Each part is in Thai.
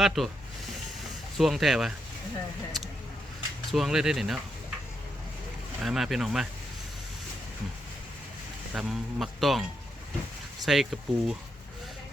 ว่าตัวสวงแท้ปะสวงเลยได้เนี่ยเนาะมามาพี่น้องมาอืมตำหมักต้อง ใส่กระปู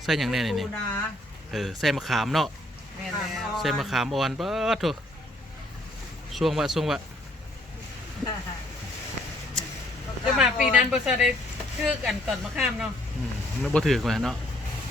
ใส่อย่างแน่เนี่ยปูเนี่ยนาเออใส่มะขามเนาะแม่นแล้วใส่มะขามอ่อนปะตัวช่วงวะช่วงวะจะมาปีนั้นบริษัทได้ชื่อกันตอนมะข้ามเนาะอืมไม่บ่ถือมาเนาะ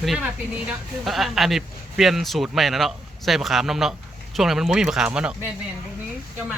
นี่ถ้ามาปีนี้เนาะคือมะอะข้ามอันนี้เปลี่ยนสูตรใหม่นะเนาะใส่มะขามน้ำเนาะช่วงนั้นมันบ่มีมะขามวะเนาะแมนแมนบุนี้จะมา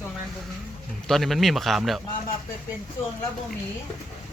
ส่วนนั้นบุนี้อืมตอนนี้มันมีมะขามแล้วมามาไปเป็นช่วงแล้วบ่มี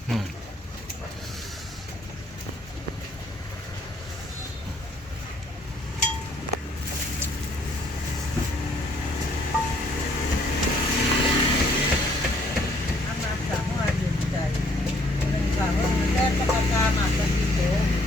อืมอันนั้นสั่งว่าอยู่ใจหนึ่งสั่งว่ามันแรกก็ประกาศมาเป็นที่โตนี่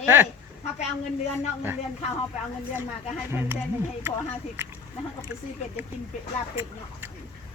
นี่เขาไปเอาเงินเดือนเนาะเงินเดือนเขาเขาไปเอาเงินเดือนมาก็ให้เพิ่นเส้นหนึ่งให้พอห้าสิบแล้วเขาก็ไปซื้อเป็ดจะกินเป็ดลาบเป็ดเนาะ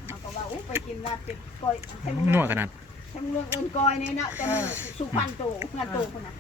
เขาก็ว่าอู้ไปกินลาบเป็ดก้อยใช่มึงนัวขนาดใช่มึงเรื่องเอินก้อยเนี่ยเนาะแต่มึงสุพรรณโตงานโตคนน่ะ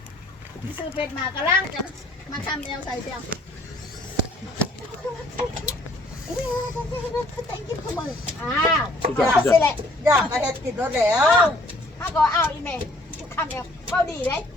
ไปซื้อเป็ดมาก็ล่างจะมาทำเอวใส่เสียงเออทำให้เราขึ้นแต่งกินขมืออ้าวสุดยอดเอาสุดยอสิดแหละอยากมาเฮ็ดกินรถแล้วถ้าก็เอาอีเมลทุกคำเอวเฝ้าดีเลยอ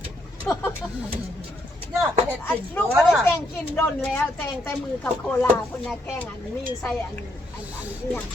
ยากเฮ็ดอักินลูกก็ได้แต่งกินดนแล้วแต่งแต่มือกับโคลาคนน่ะแก้งอันมีใส่อันอันอันอย่าง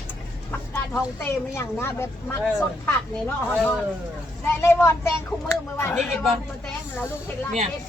มักกาทองเต้มันอย่างนะแบบมักสดผักเนี่ยเนาะฮออนอๆได้เลยวอนแตงคู่มือเมื่อวานเลยวอนมาแตงแล้วลูกเห็นลาเฮ็ด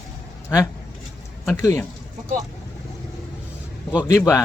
ฮะมันคืออย่างมะกอกมันก็ดิบว่ะ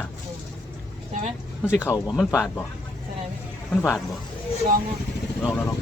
ใช่ไหมมันสิเข่าบ่มันฝาดบ่ใช่ไหมมันฝาดบ่ลองลองลองลอง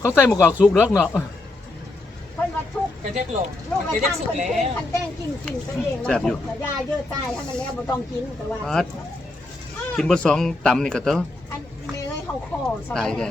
เขาใส่มะกอกสุกดอกเนาะ เพิ่นว่าทุกกระเจ๊กหลงลูกกกระระเจ๊กทำสุกเพิ่นแล้ปลูกวคันแต่งกินกินตัวเองแล้วยาเยอะตายให้มันแล้วบ่ต้องกินแต่ว่าปัดกินเบดสองตำนี่ก็เต้ออันเมย์ให้เขาคอซะตายแก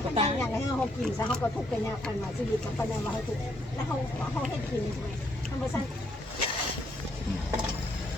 เขาตั้งอย่างไรให้เขากินซะเขาก็ทุกข์กันยาพันมาชีวิตกับปัญญามาให้ทุกข์แล้วเขาเขาให้กินใช่ไหมทำไปสั่ง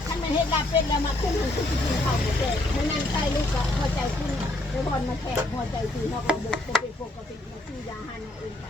ท่านมันเฮ็ดลาเป็นแล้วมาขึ้นถึงขึ้นกินข้าวหมดเลยเมื่อนั้นใส่ลูกก็หัวใจขึ้นแล้วบอลมาแทกหัวใจคือเขาก็บุกเป็นปกติมาซื้อยาหันเองไป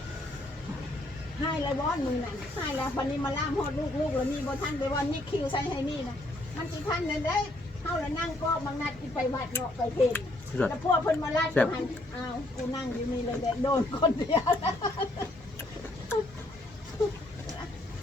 ให้แล้วบอลมึงนั่นให้แล้ววันนี้มาล่ามหอดลูกลูกแล้วนี่บอท่านไปวันนี้คิวใส่ให้นี่นะมันสิท่านเลยได้เฮาแล้วนั่งก็บางนัดกินไปวัดเนาะไปเพลนสุดยอด แล้วพวกเพิ่นมาลาดกูหันอ้าวกูนั่งอยู่นี่เลยแต่โดนคนเดียว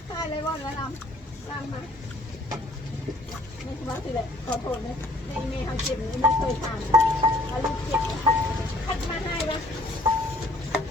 ใช่เลยว่าแล้วลำลำมาไม่ว่าสิเลยขอโทษนะในอีเมลเขาเจ็บนี่ไม่เคยทำแล้วลูกเจ็บคัดมาให้วะ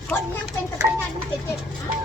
คนยังเป็นแต่ไปงานนี่เจ็บอ้าว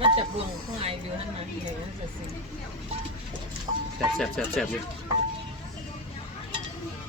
มันจับดวงข้างในเดือนนั้นนะเลยนั่นจะสิแซ่บแซ่บแซ่บแซ่บอยู่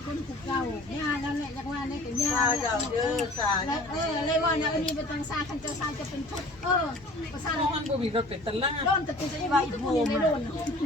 คนผูกเก่าย่าแล้วแหละจังว่าเนี่ยเป็นย่าข้วเนี่เจ้ายเยอะสาแล้วเออเลยว่าเนะวันนี้ไปตังซาคันเจ้าซาจะเป็นทุกเออภาษาเราะมันบ่มีรถเป็นตะล่าโดนต่กูจะว่าอีกพูดไม่โดน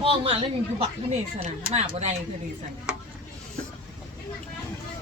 มองมาแล้วมีผู้บักที่นี่สนะหน้าบ่ได้คือดีสัน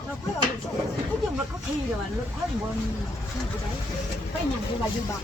เราเพื่อเอาลูกชมเขายังมาเขาทีเดี๋ยวรถค่อยบนที่ไปได้ไปยังที่ว่าอยู่บัก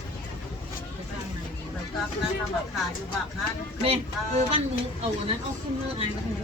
มันก็นั่งนำมาขายอยู่บักฮั่นนี่คือมันเอาอันนั้นเอาขึ้นเมื่อไงก็คือ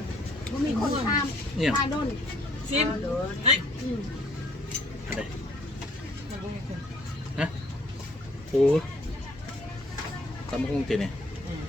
มันมีคนข้ามทายโดนซิมไอ้อืมอะไรมันบ่มีคนโอ้ตำมะฮุ่งตีเนี่ยอืม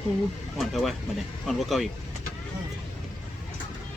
โอ้อ่อนเขาว่ามาเนี่ยอ่อนกว่าเก่าอีก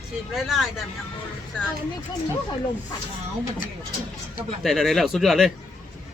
ชิมไล่ๆแต่ยังบ่รู้จัไอ้กนี่ขึ้นไม่เคยลงผัดหนาวมันดีกำลังได้แล้วได้แล้วสุดยอดเลย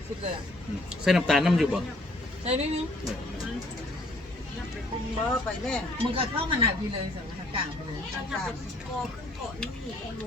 สุดเลยอะอืมใส่น้ำตาลน้ำอยู่บ่ ใช่นิดนึงเออเบอร์ไปแม่มึงก็เข้ามาหนาทีเลยสังกัดกลางไปเลยทางการคอขึ้นเกาะนี่โอ้โห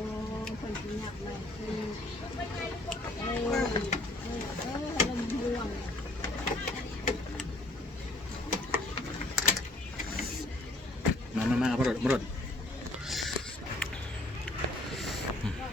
คนกินหนักเลยคือเออเออเออลมห่วงมามามาเอามาโดดมาโดด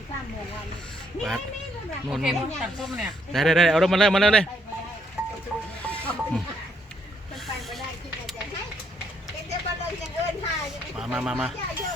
สร้างโมงวันปัดโอนู่นเคนู่นตัดส้มเนี่ยได้ได้ได้เอามาเลยมาเลยเลยมันไปไม่ได้คิดว่าจะให้เก็บเดี๋ยวมาเลย มามามามาอย่าเยอะ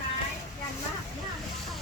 ตายยันมากย่าไม่เข้า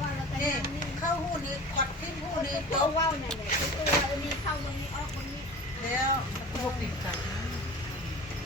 ว่าเราจะนี่นั่งนี่เข้าหูนี้กดทิ้งหูนี้จตัวบว่าวนั่นแหละตัวตัวนี้เข้าตรงนี้ออกตรงนี้แล้วพวกติดจับ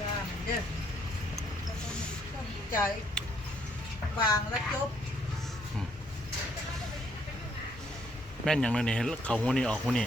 จ้าเด้อใจวางแล้วจบแม่นอย่างนั้นนี่เขาหัวนี่ออกหัวนี่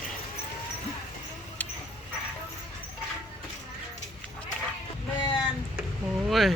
แมน โอ้ย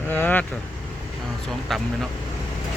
เออตัวเอาสองตำเลยเนาะ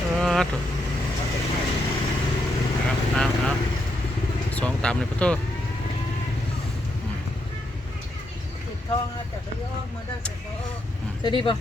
เออตัวเอาเอาเอาสองตำเลยปะโตอืมติดทองแล้วแต่ก็ย่อมาได้แต่ก็สวัสดีป่ะ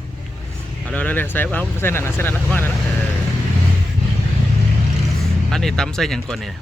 เอาเร็วเร็วเร็วใส่เอาใส่นั่นนะใส่นั่นนะว่างนั่นนะเอออันนี้ตำใส่หยังก่อนเนี่ย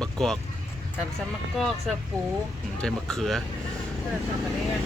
บักกอกตำสมักกอกสปูอืมใส่มะเขือเออสมักเนี่ย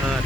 เออ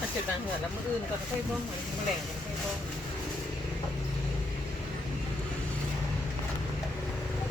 มันจุดดังเหือดแล้วมืออื่นก็ค่อ ยบ้องเหมือนแมลงค่อยบ้อง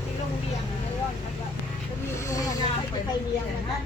ที่โรงเรียนในร่อนมันก็จะมีโรงเรียนนะไปไปเรียนนะ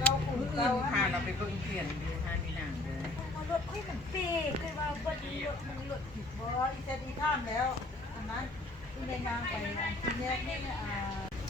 เราคงมือเราอื่นพาเราไปเบิ่งเปลี่ยนดูฮานี่นางเลยรถให้มันเป๊ะคือว่าบนรถมันรถบออีจะดีข้ามแล้วอันนั้นที่ในนางไปทีเนี้ยนี่อ่า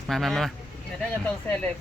มามามามาเดี๋ยวได้ก็ต้องเสร็จเลย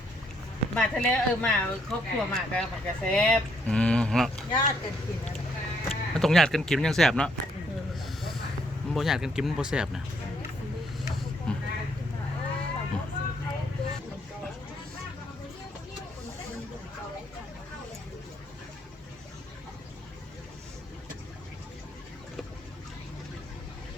มาทะเลเออมาครอบครัวมาก็มันก็แซ่บอืมเนาะญาติกันกินอะไรมัน ต้องญาติกันกินยังแซ่บเนาะมันบ่ญาติกันกินมันบ่แซ่บนะ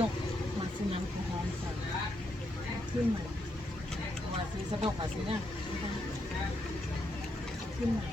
ดกมาซื้อน้ำของหอมใส่ขึ้นมามาซื้อสะดกมาซื้อเนี่ยขึ้นมา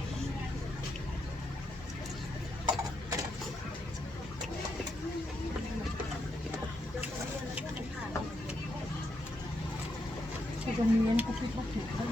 คือ ตรงนี้เขาคิดว่าถูกต้อง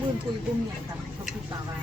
มื่นคุยบุ้มอย่างกับเขาพูดตาไว้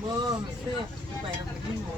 โอ้เสื้อไปแล้วไปที่โม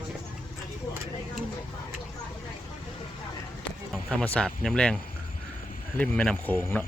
ของธรรมศาสตร์ย้ำแรงริมแม่น้ำโขงเนาะ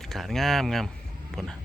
อากาศงามงามพุ่นะ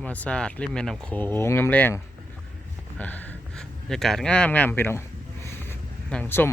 รรมศาสตร์ริมแม่น้ำโขงยำแรงอะบรรยากาศงามงามพี่น้องนางส้ม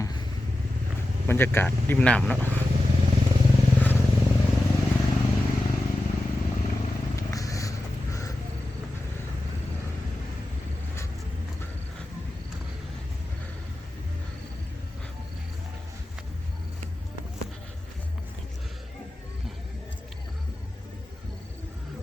บรรยากาศริมน้ำเนาะ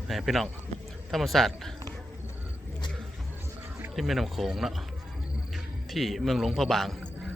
ไหนพี่น้อง ธรรมศาสตร์ที่แม่น้ำโขงเนาะที่เมืองหลวงพระบาง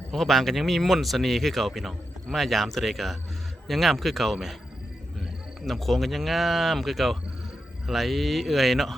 หลวงพระบางกันยังมีมนต์เสน่ห์คือเก่าพี่น้องมายามเสด็กะยังงามคือเก่าไหมน้ำโขงกันยังงามคือเก่าไหลเอื่อยเนาะ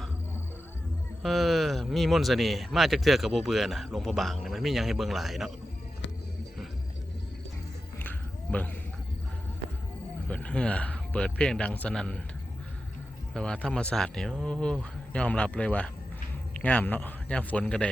เออมีมนต์เสน่ห์มาจากเทือกกับโบเบือนะหลวงพระบางเนี่ยมันมียังให้เบิ่งหลายเนาะอืมเบิ่งเปิดเฮือเปิดเพลงดังสนั่น แต่ว่าธรรมศาสตร์เนี่ยยอมรับเลยว่างามเนาะย่ามฝนก็ได้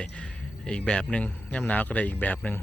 อีกแบบหนึ่งย่ามหนาวก็ได้อีกแบบหนึ่ง